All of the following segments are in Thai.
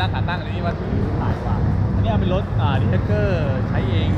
ตั้งขาตั้งอันนี้มาถึงถ่ายกว่าอันนี้เป็นรถอ่าดิเทคเกอร์ใช้เอง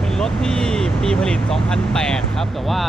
เป็นรถที่ปีผลิต 2008 ครับ แต่ว่า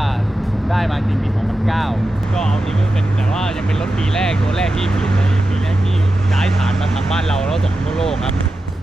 ได้มาจริงปี 2009 ก็เอาจริงก็เป็นแต่ว่ายังเป็นรถปีแรกตัวแรกที่ผลิตในปีแรกที่ย้ายฐานมาทำบ้านเราแล้วส่งทั่วโลกครับ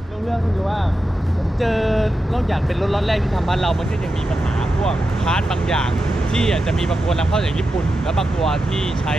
เรื่องเรื่องก็คือว่าผมเจอนอกจากเป็นรถล็อตแรกที่ทำบ้านเรา มันก็ยังมีปัญหาพวกพาร์ทบางอย่าง ที่อาจจะมีบางตัวนำเข้าจากญี่ปุ่น แล้วบางตัวที่ใช้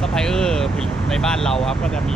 ซัพพลายเออร์ผลิตในบ้านเราครับก็จะมี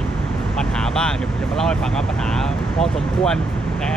ปัญหาบ้างเดี๋ยวผมจะมาเล่าให้ฟังครับปัญหาพอสมควรแต่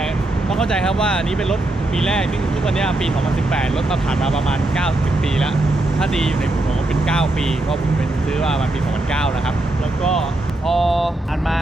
ต้องเข้าใจครับว่านี้เป็นรถปีแรกซึ่งทุกวันเนี้ยปี 2018 รถมาผ่านมาประมาณ 90 ปีแล้ว ถ้าดีอยู่ในผมก็เป็น 9 ปีก็ผมเป็นซื้อมาประมาณปี 2009 นะครับ แล้วก็พออ่านมา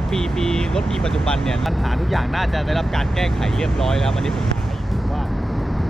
9 ปีปีรถปีปัจจุบันเนี่ยปัญหาทุกอย่างน่าจะได้รับการแก้ไขเรียบร้อยแล้ววันนี้ผมมาให้ดูว่า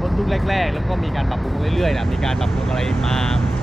รถรุ่นแรก ๆ แล้วก็มีการปรับปรุงเรื่อยๆนะมีการปรับปรุงอะไรมา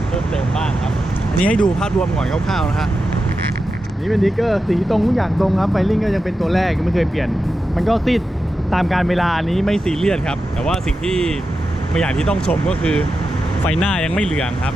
เพิ่มเติมบ้างครับ อันนี้ให้ดูภาพรวมก่อนคร่าวๆนะฮะ นี่เป็นดิกเกอร์สีตรงทุกอย่างตรงครับไฟลิ่งก็ยังเป็นตัวแรกยังไม่เคยเปลี่ยน มันก็ติดตามการเวลานี้ไม่ซีเรียสครับ แต่ว่าสิ่งที่ไม่อย่างที่ต้องชมก็คือไฟหน้ายังไม่เหลืองครับ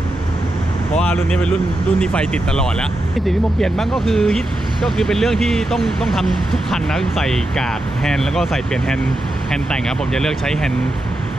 เพราะว่ารุ่นนี้เป็นรุ่นรุ่นที่ไฟติดตลอดแล้วสิ่งที่ผมเปลี่ยนบ้างก็คือฮิตก็คือเป็นเรื่องที่ต้องต้องทำทุกคันนะใส่กาดแฮนด์แล้วก็ใส่เปลี่ยนแฮนด์แฮนด์แต่งครับผมจะเลือกใช้แฮนด์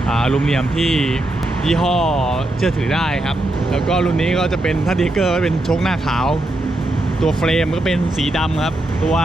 อลูมิเนียมที่ยี่ห้อเชื่อถือได้ครับ แล้วก็รุ่นนี้ก็จะเป็นถ้าดิกเกอร์ก็เป็นชคหน้าขาว ตัวเฟรมก็เป็นสีดำครับ ตัว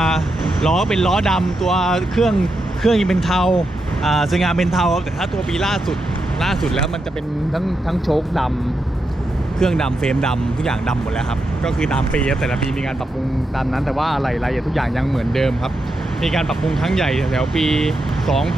ล้อเป็นล้อดำตัวเครื่องเครื่องยังเป็นเทาอ่าสวยงามเป็นเทาแต่ถ้าตัวปีล่าสุดล่าสุดแล้วมันจะเป็นทั้งทั้งโชคดำเครื่องดำเฟรมดำทุกอย่างดำหมดแล้วครับ ก็คือตามปีแต่ละปีมีการปรับปรุงตามนั้น แต่ว่าอะไรรายละเอียดทุกอย่างยังเหมือนเดิมครับ มีการปรับปรุงทั้งใหญ่แถวปี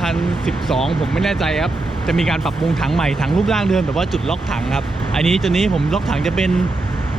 2012 ผมไม่แน่ใจครับจะมีการปรับปรุงถังใหม่ถังรูปร่างเดิมแต่ว่าจุดล็อกถังครับ อันนี้ตัวนี้ผมล็อกถังจะเป็น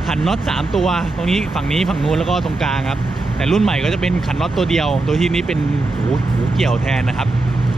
ขันน็อต3 ตัว ตรงนี้ฝั่งนี้ฝั่งนู้นแล้วก็ตรงกลางครับ แต่รุ่นใหม่ก็จะเป็นขันน็อตตัวเดียวโดยที่นี้เป็นหูหูเกี่ยวแทนนะครับ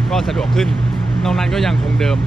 ก็สะดวกขึ้น นอกนั้นก็ยังคงเดิม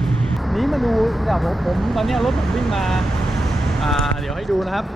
นี้มาดูเดี๋ยวผมผม ตอนนี้รถผมวิ่งมา อ่า เดี๋ยวให้ดูนะครับ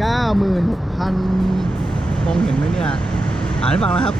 96,000มองเห็นไหมเนี่ย อ่านให้ฟังนะครับ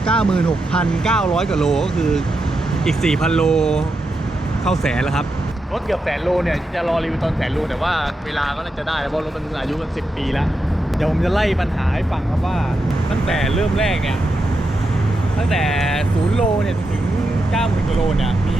96,900กว่าโลก็คืออีก 4,000 โลเข้าแสนแล้วครับ รถเกือบแสนโลเนี่ยจะรอรีวิวตอนแสนโลแต่ว่าเวลาก็น่าจะได้แล้วเพราะรถมันอายุมันสิปีแล้วเดี๋ยวผมจะไล่ปัญหาให้ฟังครับว่า ตั้งแต่เริ่มแรกเนี่ยตั้งแต่ศูนย์โลเนี่ยถึงเก้าหมื่นกิโลเนี่ยมี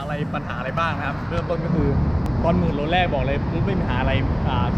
อะไรปัญหาอะไรบ้างนะครับ เริ่มต้นก็คือตอนหมื่นโลแรกบอกเลยรุ่นไม่มีปัญหาอะไร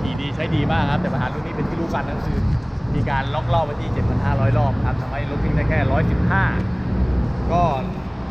ขี่ดีใช้ดีมากครับแต่ปัญหารุ่นนี้เป็นที่รู้กันก็คือมีการล็อกรอบไปที่ 7,500 รอบครับทำให้รถวิ่งได้แค่ 115 ก็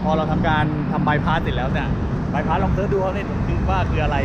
พอเราทำการทำบายพาสเสร็จแล้วเนี่ยบายพาสลองเซิร์ชดูเขาเนี่ยคือว่าคืออะไร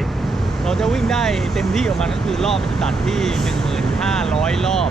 เราจะวิ่งได้เต็มที่ของมันก็คือรอบมันจะตัดที่ 1,500 รอบ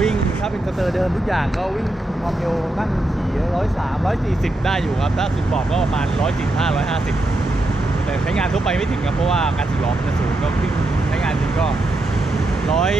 วิ่งถ้าเป็นสเตอร์เดิมทุกอย่างก็วิ่งความเร็วนั่งขี่ร้อยสามร้อยสี่สิบได้อยู่ครับ ถ้าสุดบอกก็ประมาณร้อยสี่ห้าร้อยห้าสิบแต่ใช้งานทั่วไปไม่ถึงครับเพราะว่าการสึกล้อมันจะสูงก็วิ่งใช้งานจริงก็ร้อย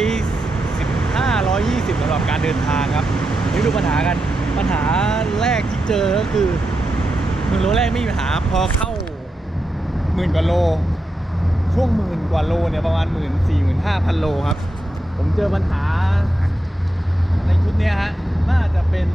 สิบห้าร้อยยี่สิบสำหรับการเดินทางครับนี่ดูปัญหากันปัญหาแรกที่เจอก็คือ หมื่นโลแรกไม่มีปัญหาพอเข้าหมื่นกว่าโล ช่วงหมื่นกว่าโลเนี่ยประมาณหมื่นสี่หมื่นห้าพันโลครับ ผมเจอปัญหา ในชุดเนี้ยฮะน่าจะเป็น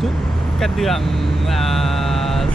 ชุดกระเดื่องอ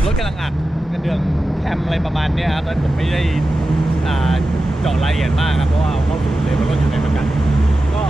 รถกำลังอัดกระเดื่องแคมอะไรประมาณเนี้ยครับตอนผมไม่ได้เจาะรายละเอียดมากครับเพราะว่าเข้าสู่เลยเพราะรถอยู่ในประกัน ก็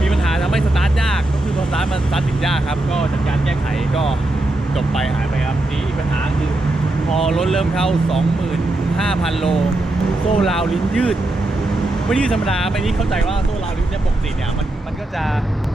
มีปัญหาทำให้สตาร์ทยากก็คือพอสตาร์ทมันสตาร์ทติดยากครับ ก็จัดการแก้ไขก็ จบไปหายไปครับนี้อีกปัญหาคือพอรถเริ่มเข้า 25,000 โล โซ่ราวลิ้นยืด ไม่ยืดธรรมดาไม่นี้เข้าใจว่าโซ่ราวลิ้นเนี่ยปกติเนี่ยมันมันก็จะ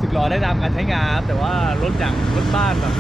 สึกหรอได้ตามการใช้งานครับแต่ว่ารถอย่างรถบ้านแบบ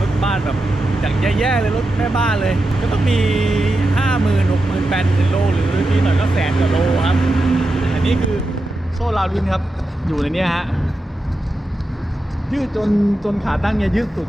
รถบ้านแบบอย่างแย่ๆเลยรถแม่บ้านเลย ก็ต้องมีห้าหมื่นหกหมื่นแปดหมื่นโลหรือนี่หน่อยก็แสนกว่าโลครับ อันนี้คือโซ่ราวลิ้นครับ อยู่ในนี้ฮะยืดจนจนขาตั้งเนี่ยยืดสุด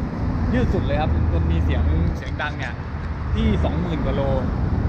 ยืดสุดเลยครับจนมีเสียงเสียงดังเนี่ยที่สองหมื่นกว่าโล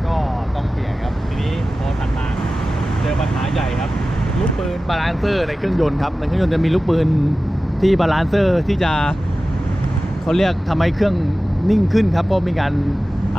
ก็ต้องเปลี่ยนครับ ทีนี้พอถัดมาเจอปัญหาใหญ่ครับลูกปืนบาลานเซอร์ในเครื่องยนต์ครับในเครื่องยนต์จะมีลูกปืนที่บาลานเซอร์ที่จะเขาเรียกทำให้เครื่องนิ่งขึ้นครับเพราะมีการ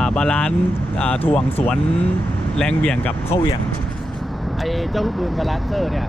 าบาลานซ์อ่าถ่วงสวนแรงเหวี่ยงกับเข้าเหวี่ยงไอ้เจ้าลูกปืนบาลานเซอร์เนี่ย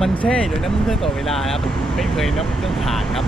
มันแช่อยู่ในน้ำมันเครื่องตลอเวลาครับผมไม่เคยน้ำมันเครื่องผ่านครับ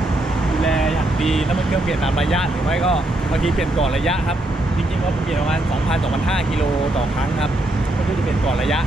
แลอย่างดีน้ำมันเครื่องเปลี่ยนตามระยะหรือไม่ก็บางทีเปลี่ยนก่อนระยะครับจริงๆก็เปลี่ยนประมาณ2,000 2,500กิโลต่อครั้งครับก็คือจะเปลี่ยนก่อนระยะ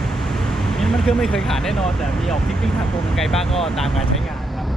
นี่มันเครื่องไม่เคยขาดแน่นอน แต่มีออกทิปปิ้งทางโกงไกลบ้างก็ตามการใช้งานครับ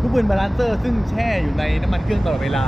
ลูกปืนบาลานเซอร์ซึ่งแช่อยู่ในน้ำมันเครื่องตลอดเวลา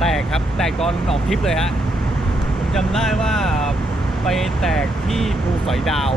แตกครับแตกตอนออกทิปเลยฮะผมจำได้ว่าไปแตกที่ภูสอยดาว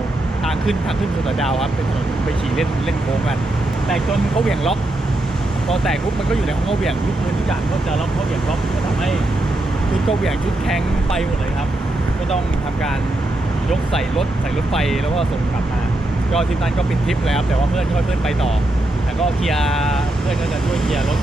ทางขึ้นทางขึ้นภูสอยดาวครับเป็นถนนไปขี่เล่นเล่นโค้งกัน แตกจนเขาเหวี่ยงล็อก พอแตกปุ๊บมันก็อยู่ในห้องเขาเหวี่ยงลูกปืนทุกอย่างก็จะล็อกเขาเหวี่ยงล็อกก็ทำให้ชุดก็เหวี่ยงชุดแข็งไปหมดเลยครับ ก็ต้องทำการยกใส่รถใส่รถไฟแล้วก็ส่งกลับมา ก็ทีมนั้นก็ปิดทริปแล้วแต่ว่าเพื่อนช่วยเพื่อนไปต่อแล้วก็เคลียร์เพื่อนก็จะช่วยเคลียร์รถ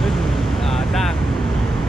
ขึ้นอ่าจ้าง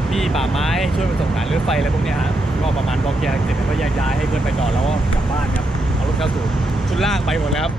พี่ป่าไม้ช่วยไปส่งสายรถไฟอะไรพวกนี้ยฮะก็ประมาณบอกแยกเสร็จแล้วก็แยกย้ายให้เพื่อนไปต่อแล้วก็กลับบ้านครับเอารถเข้าสู่ชุดล่างไปหมดแล้วครับ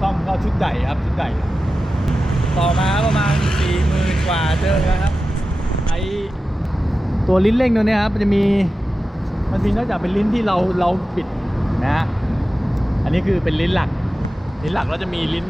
ซ่อมก็ชุดใหญ่ครับชุดใหญ่ ต่อมาประมาณสี่หมื่นกว่าเจอแล้วครับไอตัวลิ้นเร่งตัวนี้ครับมันจะมีมันมีนอกจากเป็นลิ้นที่เราเราปิดนะฮะอันนี้คือเป็นลิ้นหลัก ลิ้นหลักแล้วจะมีลิ้น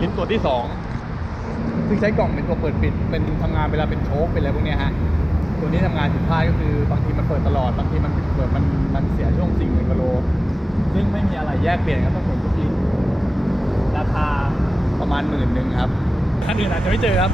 ลิ้นตัวที่สองซึ่งใช้กล่องเป็นตัวเปิดปิดเป็นทำงานเวลาเป็นโชคเป็นอะไรพวกนี้ฮะตัวนี้ทำงานผิดพลาดก็คือบางทีมันเปิดตลอดบางทีมันเปิดมันมันเสียช่วงสิ่งหนึ่งกิโลซึ่งไม่มีอะไรแยกเปลี่ยนก็ต้องหมุนทุกลิ้นราคาประมาณหมื่นหนึ่งครับ คันอื่นอาจจะไม่เจอครับ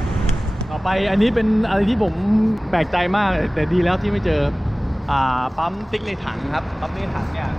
ต่อไปอันนี้เป็นอะไรที่ผมแปลกใจมากเลยแต่ดีแล้วที่ไม่เจออ่าปั๊มติ๊กในถังครับปั๊มติ๊กในถังเนี่ย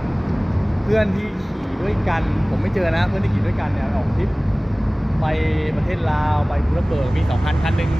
เพื่อนที่ขี่ด้วยกัน ผมไม่เจอนะ เพื่อนที่ขี่ด้วยกันเนี่ยออกทริปไปประเทศลาวไปบุรีเบิร์กมีสองคันคันหนึ่ง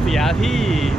เสียที่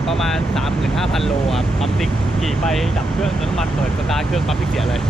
ประมาณ35,000โลครับปั๊มติ๊กขี่ไปดับเครื่องเติมน้ำมันเปิดสตาร์ทเครื่องปั๊มติ๊กเสียเลย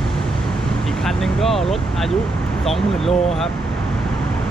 อีกคันหนึ่งก็รถอายุ 20,000 โลครับ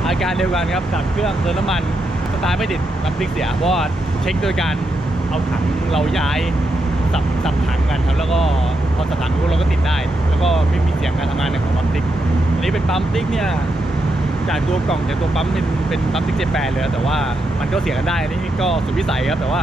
อาการเดียวกันครับดับเครื่องเติมน้ำมันสตาร์ทไม่ติดปั๊มติ๊กเสียเพราะว่าเช็คโดยการเอาถังเราย้ายสับสับถังกันครับ แล้วก็พอสับถังปุ๊บเราก็ติดได้ แล้วก็ไม่มีเสียงการทำงานของปั๊มติ๊กอันนี้เป็นปั๊มติ๊กเนี่ยจากตัวกล่องจากตัวปั๊มเป็นเป็นปั๊มติ๊กเจแปนเลยแต่ว่ามันก็เสียกันได้อันนี่ก็สุดวิสัยครับแต่ว่า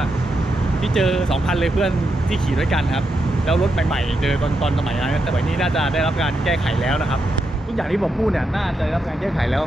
ที่เจอ2,000เลยเพื่อนที่ขี่ด้วยกันครับ แล้วรถใหม่ๆเจอตอนตอนสมัยนั้นแต่วันนี้น่าจะได้รับการแก้ไขแล้วนะครับ ทุกอย่างที่ผมพูดเนี่ยน่าจะได้รับการแก้ไขแล้ว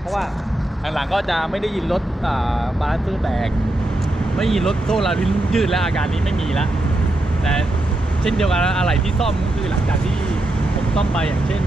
เพราะว่าหลังๆก็จะไม่ได้ยินรถบาลานซ์ซื้แตก ไม่ยินรถโซ่ลาวินยืดและอาการนี้ไม่มีละแต่เช่นเดียวกันอะไรที่ซ่อมก็คือหลังจากที่ผมซ่อมไปอย่างเช่น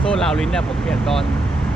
โซ่ลาวลินเนี่ยผมเปลี่ยนตอน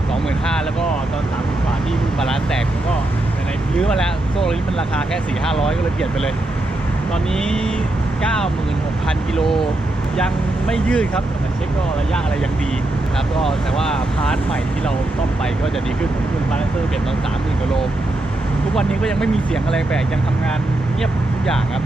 25,000 แล้วก็ตอน3กว่าที่บาลานซ์แตกผมก็ไหนๆรื้อมาแล้วโซ่ลาวลินมันราคาแค่ 4 500 ก็เลยเปลี่ยนไปเลย ตอนนี้ 96,000 กิโล ยังไม่ยืดครับแต่เช็คก็ระยะอะไรยังดีครับก็แต่ว่าพาร์ทใหม่ที่เราซ่อมไปก็จะดีขึ้นผมคือบาลานเซอร์เปลี่ยนตอน30,000กิโลทุกวันนี้ก็ยังไม่มีเสียงอะไรแปลกยังทำงานเงียบทุกอย่างครับ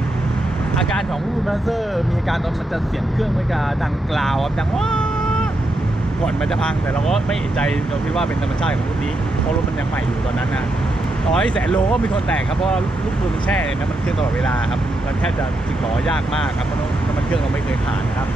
อาการของรูปบาลานเซอร์มีอาการตอนมันจะเสียงเครื่องมันจะดังกล่าวครับดังว้าก่อนมันจะพังแต่เราก็ไม่เอะใจเราคิดว่าเป็นธรรมชาติของรุ่นนี้เพราะรถมันยังใหม่อยู่ตอนนั้นนะ ต่อให้แสนโลก็มีคนแตกครับเพราะว่าลูกปืนมันแช่ในน้ำมันเครื่องตลอดเวลาครับมันแค่จะสึกหลอยากมากครับเพราะน้ำมันเครื่องเราไม่เคยผ่านนะครับ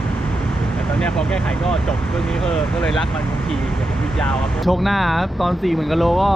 แต่ตอนเนี้ยพอแก้ไขก็จบเรื่องนี้ก็ก็เลยรักมันคงทีเดี๋ยวผมวิดยาวครับโชคหน้าครับตอน4ี่หมื่นกิโลก็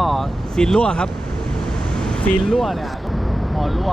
ซีนรั่วครับซีนรั่วเนี่ยพอรั่ว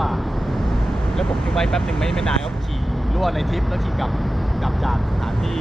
แล้วผมทิ้งไว้แป๊บหนึ่งไม่ไม่นานก็ขี่รั่วในทริปแล้วขี่กลับกลับจากสถานที่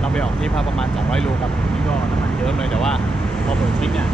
เราไปออกทริปครับประมาณ 200โลครับนี่ก็น้ำมันเยอะเลยแต่ว่าพอเปิดทริปเนี่ย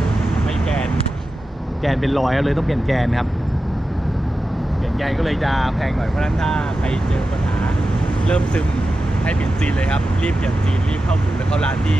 ไม่แกนแกนเป็นรอยเลยต้องเปลี่ยนแกนครับ เปลี่ยนแกนก็เลยจะแพงหน่อยเพราะฉะนั้นถ้าใครเจอปัญหาเริ่มซึมให้เปลี่ยนซีนเลยครับ รีบเปลี่ยนซีนรีบเข้าศูนย์หรือเข้าร้านที่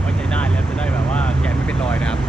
ไว้ใจได้แล้วจะได้แบบว่าแกนไม่เป็นรอยนะครับ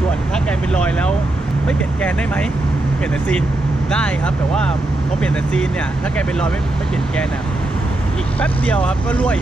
ส่วนถ้าแกนเป็นรอยแล้ว ไม่เปลี่ยนแกนได้ไหมเปลี่ยนแต่ซีนได้ครับ แต่ว่าพอเปลี่ยนแต่ซีนเนี่ยถ้าแกนเป็นรอยไม่ไม่เปลี่ยนแกนอะอีกแป๊บเดียวครับก็รั่ว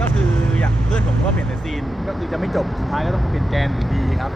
ก็คืออย่างเพื่อนผมก็เปลี่ยนแต่ซีนก็คือจะไม่จบสุดท้ายก็ต้องเปลี่ยนแกนอยู่ดีครับ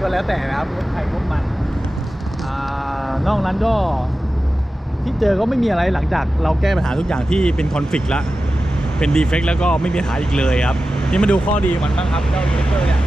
ก็แล้วแต่นะครับรถใครรถมันอ่านอกนั้นก็ที่เจอก็ไม่มีอะไรหลังจากเราแก้ปัญหาทุกอย่างที่เป็นคอนฟ lict แล้วเป็นดีเฟกต์แล้วก็ไม่มีปัญหาอีกเลยครับ นี่มาดูข้อดีมันบ้างครับเจ้าเรเกอร์เนี่ย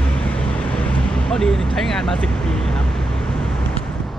ข้อดีใช้งานมา 10 ปีครับ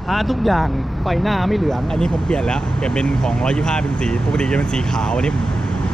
พาทุกอย่างไฟหน้าไม่เหลือง อันนี้ผมเปลี่ยนแล้วเปลี่ยนเป็นของ125เป็นสีปกติจะเป็นสีขาวอันนี้ผม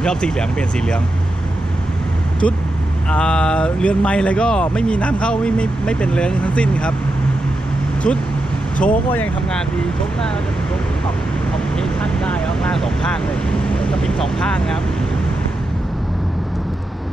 ชอบสีเหลืองเปลี่ยนสีเหลือง ชุด เรือนไม้อะไรก็ไม่มีน้ำเข้าไม่ไม่ไม่เป็นเรืองทั้งสิ้นครับ ชุดโชก็ยังทำงานดีโชว์หน้าจะเป็นโชว์ที่ปรับคอมเพรสชั่นได้ครับหน้าสองข้างเลยสปริงสองข้างครับ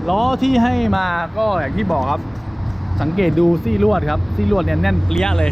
ล้อที่ให้มาก็อย่างที่บอกครับ สังเกตดูซี่ลวดครับซี่ลวดเนี่ยแน่นเปรี้ยเลย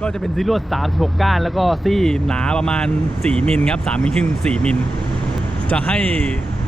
ก็จะเป็นซี่ลวด 36 ก้าน แล้วก็ซี่หนาประมาณ 4 มิลครับ3มิลครึ่ง4มิลจะให้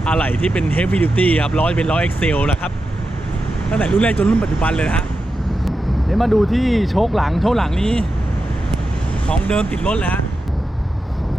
อะไหล่ที่เป็น heavy duty ครับล้อจะเป็นล้อ Excel แหละครับ ตั้งแต่รุ่นแรกจนรุ่นปัจจุบันเลยนะฮะเดี๋ยวมาดูที่โชคหลังโชคหลังนี้ ของเดิมติดรถเลยฮะ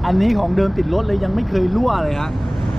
อันนี้ของเดิมติดรถเลยยังไม่เคยรั่วเลยฮะ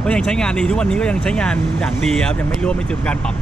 ก็ยังใช้งานดีทุกวันนี้ก็ยังใช้งานอย่างดีครับยังไม่รั่วไม่ซึมการปรับ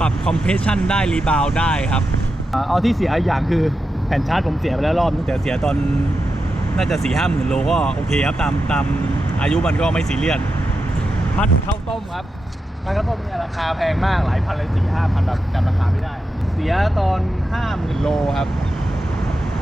ปรับคอมเพรสชันได้รีบาวได้ครับเอาที่เสียอย่างคือแผ่นชาร์จผมเสียไปแล้วรอบนึงแต่เสียตอนน่าจะสี่ห้าหมื่นโลก็โอเคครับตามตามอายุมันก็ไม่ซีเรียสพัดข้าวต้มครับ พัดข้าวต้มเนี่ยราคาแพงมากหลายพันเลยสี่ห้าพันแบบจำราคาไม่ได้ เสียตอนห้าหมื่นโลครับ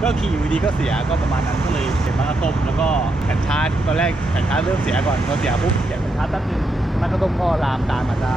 ก็ขี่อยู่ดีก็เสียก็ประมาณนั้นก็เลยเปลี่ยนมาข้าวต้มแล้วก็แผ่นชาร์จตอนแรกแผ่นชาร์จเริ่มเสียก่อนพอเสียปุ๊บเปลี่ยแผ่นชาร์จแป๊บนึงมาข้าวต้มก็ลามตามอาจจะ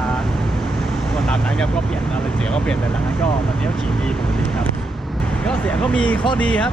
ก็ตามนั้นครับก็เปลี่ยนอะไรเสียก็เปลี่ยนแต่หลังนั้นก็ตอนนี้ก็ขี่ดีปกติครับก็เสียก็มีข้อดีครับ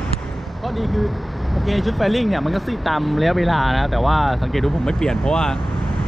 ข้อดีคือโอเคชุดไฟลิ่งเนี่ยมันก็ซีดตามระยะเวลานะแต่ว่าสังเกตดูผมไม่เปลี่ยนเพราะว่า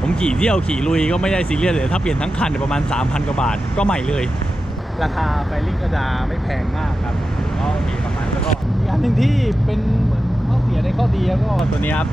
ผมขี่เที่ยวขี่ลุยก็ไม่ได้ซีเรียสเลยถ้าเปลี่ยนทั้งคันเนี่ยประมาณ 3,000 กว่าบาทก็ใหม่เลย ราคาไฟลิ่งก็จะไม่แพงมากครับก็โอเคประมาณแล้วก็อีกอันหนึ่งที่เป็นเหมือนข้อเสียในข้อดีแล้วก็ตัวนี้ครับ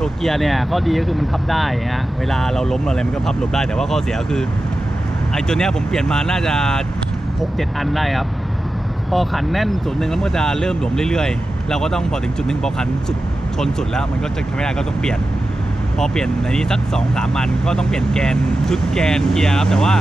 ตัวเกียร์เนี่ยข้อดีก็คือมันพับได้ฮะเวลาเราล้มเราอะไรมันก็พับหลบได้แต่ว่าข้อเสียก็คือไอ้ตัวเนี้ยผมเปลี่ยนมาน่าจะ6 7อันได้ครับ พอขันแน่นจุดหนึ่งแล้วมันก็จะเริ่มหลวมเรื่อยๆ เราก็ต้องพอถึงจุดหนึ่งพอขันสุดชนสุดแล้ว มันก็จะไม่ได้ก็ต้องเปลี่ยน พอเปลี่ยนในนี้สักสองสามันก็ต้องเปลี่ยนแกนชุดแกนเกียร์ครับแต่ว่า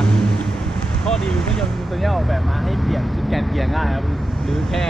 ข้อดีคือเครื่องยนต์ตัวนี้ออกแบบมาให้เปลี่ยนชุดแกนเกียร์ง่ายครับหรือแค่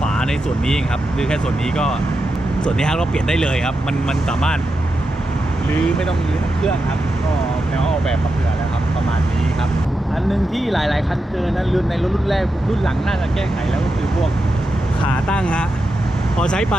ฝาในส่วนนี้เองครับหรือแค่ส่วนนี้ก็ส่วนนี้ครับก็เปลี่ยนได้เลยครับ มันมันสามารถหรือไม่ต้องรื้อทั้งเครื่องครับ ก็แนวออกแบบมาเผื่อแล้วครับ ประมาณนี้ครับ อันหนึ่งที่หลาย ๆ คันเจอนะรุ่นในรถรุ่นแรกรุ่นหลังน่าจะแก้ไขแล้วก็คือพวกขาตั้งฮะพอใช้ไป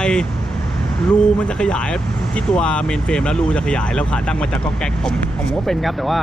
รูมันจะขยายที่ตัวเมนเฟรมแล้วรูจะขยายแล้วขาตั้งมันจะก็แก๊กผมผมก็เป็นครับ แต่ว่า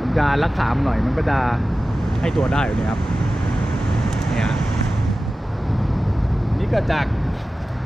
ผมจะรักษามหน่อยมันก็จะให้ตัวได้อยู่เนี่ยครับเนี่ยฮะนี่ก็จาก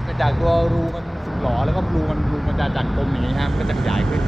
ก็จากตัวรูมันสุดหล่อแล้วก็รูมันรูมันจะจากตรงนี้ฮะมันก็จะขยายขึ้น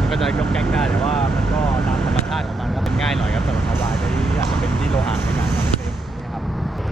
มันก็จะยกแก๊กได้แต่ว่ามันก็ตามธรรมชาติของมันก็เป็นง่ายหน่อยครับสำหรับคาวายที่อาจจะเป็นที่โลหะในการทำเฟรมนี่ครับ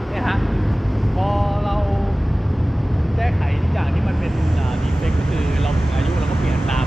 เนี่ยฮะพอเราแก้ไข ที่มันเป็นดีเฟกก็คือเราอายุเราก็เปลี่ยนตาม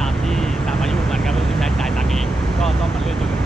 ตามที่ตามอายุมันครับก็คือใช้จ่ายตังค์เองก็ต้องมาเลื่อนจนถึง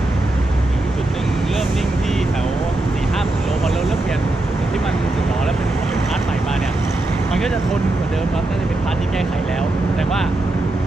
จุดหนึ่งเริ่มนิ่งที่แถวสี่ห้าโลพอเราเริ่มเปลี่ยนที่มันสุดหล่อแล้วเป็นเป็นพาร์ทใหม่มาเนี่ยมันก็จะทนกว่าเดิมครับน่าจะเป็นพาร์ทที่แก้ไขแล้ว แต่ว่า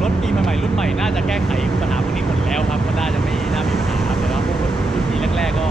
รถปีใหม่รุ่นใหม่น่าจะแก้ไขปัญหาพวกนี้หมดแล้วครับก็น่าจะไม่น่ามีปัญหาครับแต่ว่าพวกรุ่นปีแรกๆก็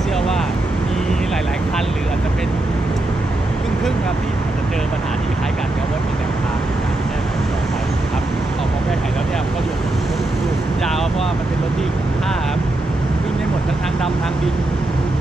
เชื่อว่ามีหลาย ๆคันหรืออาจจะเป็นครึ่งครึ่งๆครับที่ ที่ห้าครับวิ่งได้หมดทั้งทางดำทางดิน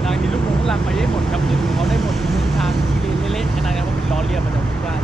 ทางดินลูกลงลูกลังไปได้หมดครับดินเขาได้หมดทุกทางที่เลนเละๆขนาดนั้นเพราะเป็นล้อเลียบมันจะวิ่งได้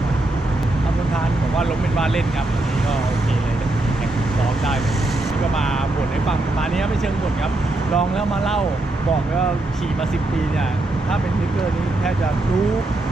ทำบนทางผมว่าล้มเป็นว่าเล่นครับอันนี้ก็โอเคเลยแข่งซ้อมได้เลยนี่ก็มาบ่นให้ฟังมาณนี้ครับไม่เชิงบ่นครับลองแล้วมาเล่าบอกเลยว่าขี่มาสิบปีเนี่ยถ้าเป็นนิกเกอร์นี่แทบจะรู้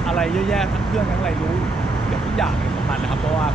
อะไรเยอะแยะทั้งเครื่องทั้งอะไรรู้เกือบทุกอย่างเลยของมันนะครับเพราะว่า